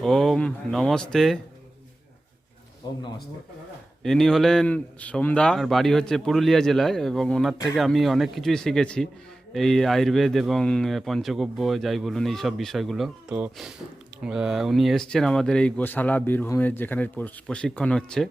ওম নমস্তে। ওম নমস্তে। ইনি হলেন সোমদা আর বাড়ি হচ্ছে পুরুলিয়া জেলায় এবং ওনার থেকে আমি অনেক কিছুই শিখেছি এই আয়ুর্বেদ এবং পঞ্চগব্য যাই বলুন এই সব বিষয়গুলো। তো উনি এসছেন আমাদের এই গোশালা বীরভূমের যেখানে প্রশিক্ষণ হচ্ছে।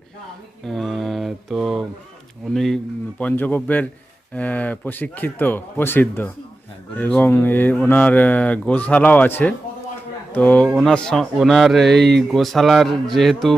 তো উনি পঞ্চকব্যের প্রশিক্ষিত প্রসিদ্ধ। এবং এ- ওনার গোশালাও আছে। তো ওনার ওনার এই গোশালার যেহেতু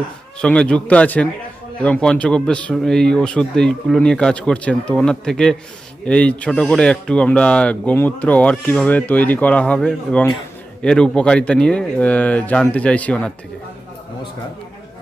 সঙ্গে যুক্ত আছেন এবং পঞ্চগব্যের এই ওষুধ এইগুলো নিয়ে কাজ করছেন, তো ওনার থেকে এই ছোট করে একটু আমরা গোমূত্র অর কীভাবে তৈরি করা হবে এবং এর উপকারিতা নিয়ে জানতে চাইছি ওনার থেকে। নমস্কার,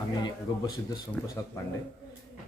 আমি গব্যসিদ্ধ সোমপ্রসাদ পান্ডে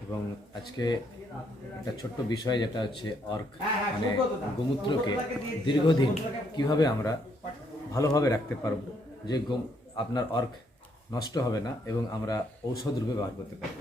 এবং আজকে একটা ছোট্ট বিষয় যেটা হচ্ছে অর্ক মানে গোমূত্রকে দীর্ঘদিন কীভাবে আমরা ভালোভাবে রাখতে পারব যে আপনার অর্ক নষ্ট হবে না এবং আমরা ঔষধ রূপে ব্যবহার করতে পারব।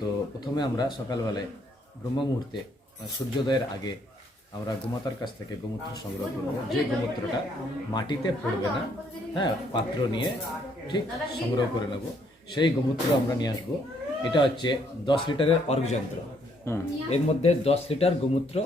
তো প্রথমে আমরা সকালবেলায় ব্রহ্ম মুহূর্তে সূর্যোদয়ের আগে আমরা গোমাতার কাছ থেকে গোমূত্র সংগ্রহ করব। যে গোমূত্রটা মাটিতে পড়বে না হ্যাঁ পাত্র নিয়ে ঠিক সংগ্রহ করে নেব। সেই গোমূত্র আমরা নিয়ে আসব। এটা হচ্ছে দশ লিটারের অর্গ যন্ত্র। এর মধ্যে দশ লিটার গোমূত্র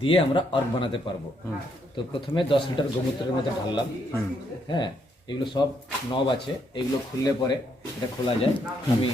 দিয়ে আমরা অর্গ বানাতে পারব। তো প্রথমে দশ লিটার গোমূত্রের মধ্যে ঢাললাম। হ্যাঁ এগুলো সব নব আছে এগুলো খুললে পরে এটা খোলা যায়। আমি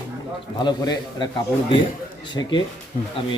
ভালো করে একটা কাপড় দিয়ে ছেঁকে আমি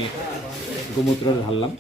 গোমূত্র ঢাললাম।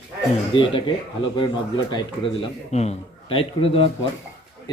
দিয়ে এটাকে ভালো করে নবগুলো টাইট করে দিলাম। টাইট করে দেওয়ার পর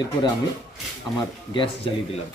এরপরে আমি আমার গ্যাস জ্বালিয়ে দিলাম।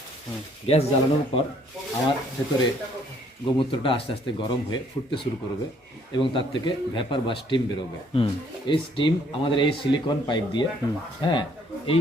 গ্যাস জ্বালানোর পর আমার ভেতরে গোমূত্রটা আস্তে আস্তে গরম হয়ে ফুটতে শুরু করবে এবং তার থেকে ভ্যাপার বা স্টিম বেরোবে। এই স্টিম আমাদের এই সিলিকন পাইপ দিয়ে হ্যাঁ এই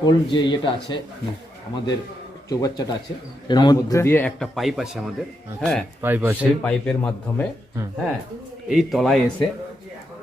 কোল্ড যে ইয়েটা আছে আমাদের চৌবাচ্চাটা আছে এর মধ্যে? দিয়ে একটা পাইপ আছে আমাদের হ্যাঁ পাইপ আছে। পাইপের মাধ্যমে হ্যাঁ এই তলায় এসে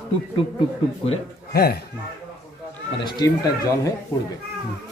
টুপ টুপ টুপ টুপ করে হ্যাঁ মানে স্টিমটা জল হয়ে পড়বে।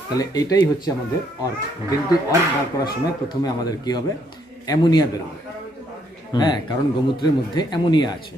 তাহলে এইটাই হচ্ছে আমাদের অর্ক। কিন্তু অর্ক বার করার সময় প্রথমে আমাদের কি হবে? অ্যামোনিয়া বেরোবে। হ্যাঁ কারণ গোমূত্রের মধ্যে অ্যামোনিয়া আছে।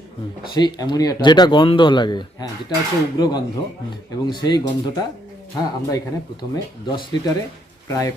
সেই অ্যামোনিয়াটা যেটা গন্ধ লাগে। হ্যাঁ যেটা হচ্ছে উগ্র গন্ধ এবং সেই গন্ধটা হ্যাঁ আমরা এখানে প্রথমে দশ লিটারে প্রায়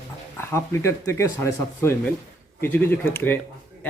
হাফ লিটার থেকে সাড়ে সাতশো এমএল কিছু কিছু ক্ষেত্রে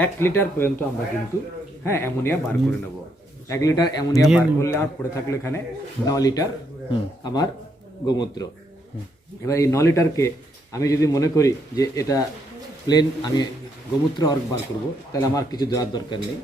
এক লিটার পর্যন্ত আমরা কিন্তু হ্যাঁ অ্যামোনিয়া বার করে নেব। এক লিটার অ্যামোনিয়া বার করলে আর পড়ে থাকলে এখানে ন লিটার আমার গোমূত্র। এবার এই ন লিটারকে আমি যদি মনে করি যে এটা প্লেন আমি গোমূত্র অর্গ বার করব তাহলে আমার কিছু দেওয়ার দরকার নেই।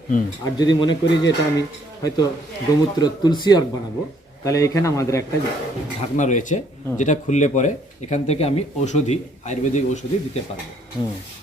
আর যদি মনে করি যে এটা আমি হয়তো গোমূত্র তুলসী অর্গ বানাবো তাহলে এখানে আমাদের একটা ঢাকনা রয়েছে যেটা খুললে পরে এখান থেকে আমি ঔষধি আয়ুর্বেদিক ঔষধি দিতে পারব।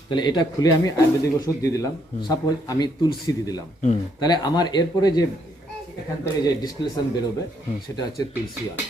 তাহলে এটা খুলে আমি আয়ুর্বেদিক ওষুধ দিয়ে দিলাম সাপোজ আমি তুলসী দিয়ে দিলাম। তাহলে আমার এরপরে যে এখান থেকে যে ডিস্টিলেশন বেরোবে সেটা হচ্ছে তুলসী অর্ক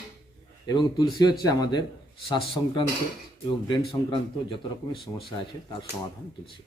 এবং তুলসী হচ্ছে আমাদের শ্বাস সংক্রান্ত এবং ব্রেন সংক্রান্ত যত রকমের সমস্যা আছে তার সমাধান তুলসী।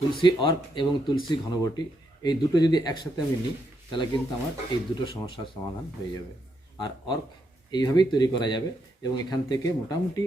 তুলসী অর্ক এবং তুলসী ঘনবটি এই দুটো যদি একসাথে আমি নিই তাহলে কিন্তু আমার এই দুটো সমস্যার সমাধান হয়ে যাবে। আর অর্ক এইভাবেই তৈরি করা যাবে এবং এখান থেকে মোটামুটি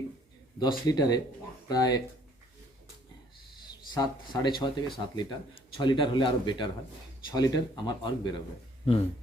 দশ লিটারে প্রায় সাত সাড়ে ছ থেকে সাত লিটার ছ লিটার হলে আরও বেটার হয়। ছ লিটার আমার অর্ক বেরোবে।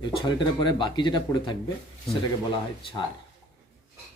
এই ছ লিটারের পরে বাকি যেটা পড়ে থাকবে সেটাকে বলা হয় ছাড়।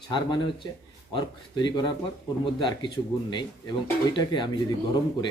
ছাড় মানে হচ্ছে অর্ক তৈরি করার পর ওর মধ্যে আর কিছু গুণ নেই এবং ওইটাকে আমি যদি গরম করে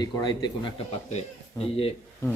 এই কড়াইতে কোনো একটা পাত্রে এই যে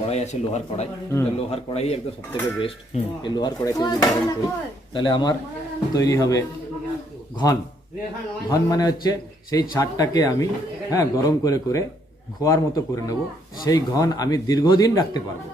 কড়াই আছে লোহার কড়াই লোহার কড়াই একদম সব থেকে বেস্ট এই লোহার কড়াইতে যদি গরম করি তাহলে আমার তৈরি হবে ঘন। ঘন মানে হচ্ছে সেই ছাড়টাকে আমি হ্যাঁ গরম করে করে খোয়ার মতো করে নেব। সেই ঘন আমি দীর্ঘদিন রাখতে পারব।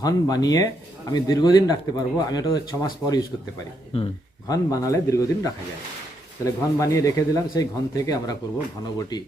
ঘন বানিয়ে আমি দীর্ঘদিন রাখতে পারব। আমি ওটা ছ মাস পর ইউজ করতে পারি। ঘন বানালে দীর্ঘদিন রাখা যায়। তাহলে ঘন বানিয়ে রেখে দিলাম। সেই ঘন থেকে আমরা করব ঘনবটি।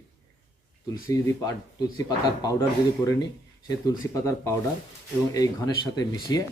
তুলসী যদি তুলসী পাতার পাউডার যদি করে নিই সেই তুলসী পাতার পাউডার এবং এই ঘনের সাথে মিশিয়ে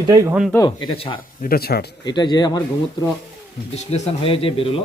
এটাই ঘন তো? এটা ছাড়। এটা ছাড়। এটা যে আমার গোমূত্র ডিসপ্লেশন হয়ে যে বেরোলো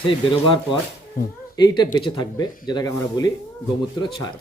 সেই বেরোবার পর এইটা বেঁচে থাকবে যেটাকে আমরা বলি গোমূত্র ছাড়।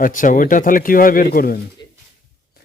আচ্ছা ওইটা তাহলে কীভাবে বের করবেন?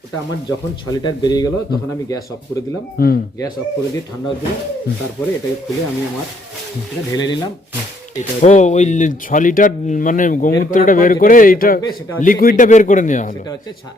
ওটা আমার যখন ছ লিটার বেরিয়ে গেল তখন আমি গ্যাস অফ করে দিলাম। হুম। গ্যাস অফ করে দিয়ে ঠান্ডা দিলাম তারপরে এটাকে খুলে আমি আমার এটা ঢেলে নিলাম। ও ওই ছ লিটার মানে গোমূত্রটা বের করে সেটা হচ্ছে লিকুইডটা বের করে নেওয়া হলো। এটা হচ্ছে ছাড়?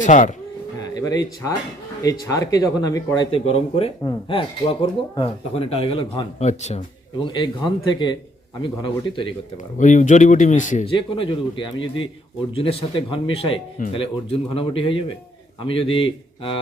ছাড়। হ্যাঁ এবার এই ছাড় এই ছাড়কে যখন আমি কড়াইতে গরম করে হ্যাঁ খোয়া করব হ্যাঁ। তখন এটা হয়ে গেল ঘন। আচ্ছা। এবং এই ঘন থেকে আমি ঘনবটি তৈরি করতে পারব। ওই জড়িবুটি মিশিয়ে। যে কোনো জড়িবুটি আমি যদি অর্জুনের সাথে ঘন মিশাই তাহলে অর্জুন ঘনবটি হয়ে যাবে। আমি যদি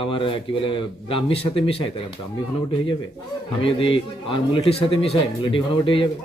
আমার কি বলে ব্রাহ্মীর সাথে মিশাই তাহলে ব্রাহ্মী ঘনবটি হয়ে যাবে। আমি যদি আমার মুলেটির সাথে মিশাই মুলেটি ঘনবটি হয়ে যাবে।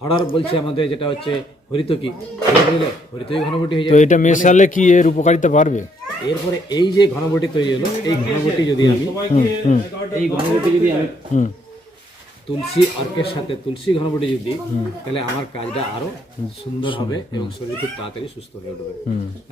হরার বলছে আমাদের যেটা হচ্ছে হরিতকি কি হরিতকি ঘনবটি হয়ে তো যাবে। এটা মেশালে কি এর উপকারিতা বাড়বে? এরপরে এই যে ঘনবটি তৈরি হলো এই ঘনবটি যদি আমি এই ঘনবটি যদি আমি তুলসী অর্কের সাথে তুলসী ঘনবটি যদি তাহলে আমার কাজটা আরও সুন্দর হবে এবং শরীর খুব তাড়াতাড়ি সুস্থ হয়ে উঠবে।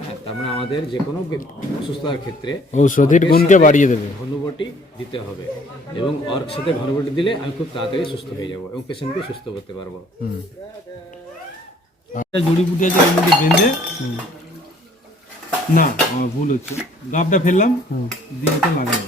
হ্যাঁ তার মানে আমাদের যে কোনো সুস্থতার ক্ষেত্রে ঔষধির গুণকে বাড়িয়ে দেবে। ঘনবটি দিতে হবে এবং অর্ক সাথে ঘনবটি দিলে আমি খুব তাড়াতাড়ি সুস্থ হয়ে যাব এবং পেশেন্টকে সুস্থ করতে পারব। একটা জড়িবুটি আছে মধ্যে বেঁধে? না আমার ভুল হচ্ছে। গাবটা ফেললাম দিয়ে ওটা লাগাবো।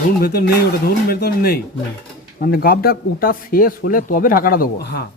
ধরুন ভেতর নেই ওটা ধরুন ভেতর নেই। মানে গাবটা ওটা শেষ হলে তবে ঢাকাটা দেবো। হ্যাঁ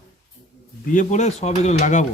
দিয়ে পরে সব এগুলো লাগাবো।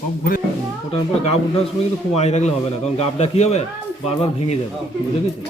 সব ঘুরে ওটার পর গাব ওঠার সময় কিন্তু খুব আঁচ রাখলে হবে না কারণ গাবটা কি হবে? বারবার ভেঙে যাবে বুঝে গেছি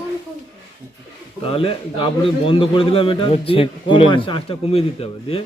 তাহলে উঠে বন্ধ করে দিলাম এটা দিয়ে কম আঁচ আঁচটা কমিয়ে দিতে হবে দিয়ে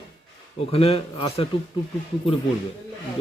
ওখানে আস্তে টুপ টুপ টুপ টুপ করে পড়বে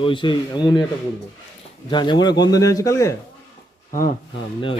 ওই সেই এমনইয়াটা পড়বে। যা যেমন গন্ধ নিয়ে আছে কালকে? হ্যাঁ। হ্যাঁ নেওয়া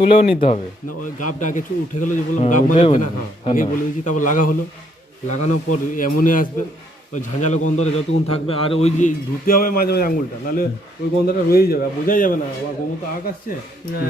তুলেও নিতে হবে। না ওই গাবটা আগে উঠে গেলো যে বললাম গাব মানে হ্যাঁ আগে বলে দিয়েছি তারপর লাগা হলো। লাগানোর পর এমনই আসবে। ওই ঝাঁঝালো গন্ধটা যতক্ষণ থাকবে আর ওই যে ধুতে হবে মাঝে মাঝে আঙুলটা নাহলে ওই গন্ধটা রয়ে যাবে আর বোঝাই যাবে না। আমার গোমতো আগ আসছে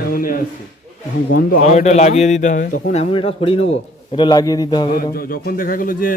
এমনই আসছে। এখন গন্ধ তবে এটা লাগিয়ে দিতে হবে। তখন এমন এটা সরিয়ে নেব। এটা লাগিয়ে দিতে হবে। যখন দেখা গেলো যে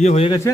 ইয়ে হয়ে গেছে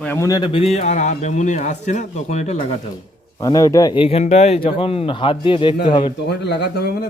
ওই অ্যামোনিয়াটা বেরিয়ে আর অ্যামোনিয়া আসছে না তখন এটা লাগাতে হবে। মানে ওইটা এইখানটায় যখন হাত দিয়ে দেখতে হবে। তখন এটা লাগাতে হবে মানে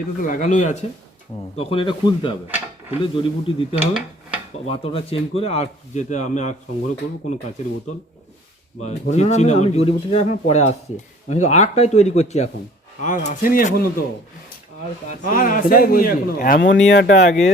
এটা তো লাগানোই আছে। তখন এটা খুলতে হবে। খুলে জড়িবুটি দিতে হবে। পাত্রটা চেঞ্জ করে আর যেটা আমি আর সংগ্রহ করব কোনো কাঁচের বোতল বা আমি আমি জড়িবুটিটা এখন পরে আসছি। আমি শুধু আটটাই তৈরি করছি এখন। আর আসেনি এখনও তো। আর আসেনি এখনও। অ্যামোনিয়াটা আগে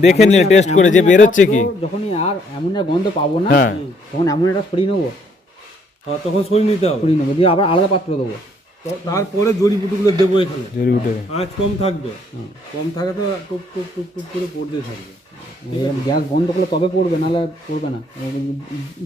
দেখে নিয়ে টেস্ট করে যে বেরোচ্ছে কি? যখনই আর গন্ধ পাবো না হ্যাঁ। তখন সরিয়ে নেব। হ্যাঁ, তখন সরিয়ে নিতে হবে। সরিয়ে নেব দিয়ে আবার আলাদা পাত্র দেবো। তো তারপরে জড়িবুটিগুলো দেবো এখানে। জড়িবুটি আঁচ কম থাকবে। কম থাকে তো টুপ টুপ টুপ টুপ করে পড়তে থাকবে। গ্যাস বন্ধ করলে তবে পড়বে? নাহলে পড়বে না।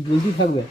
জ্বলতেই থাকবে।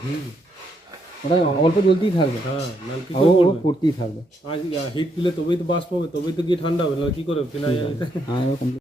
ওটা অল্প জ্বলতেই থাকবে। হ্যাঁ ও ও পড়তেই থাকবে। আজ হিট দিলে তবেই তো বাষ্প হবে তবেই তো গিয়ে ঠান্ডা হবে নাহলে কি করে? ফেনা যাবে। হ্যাঁ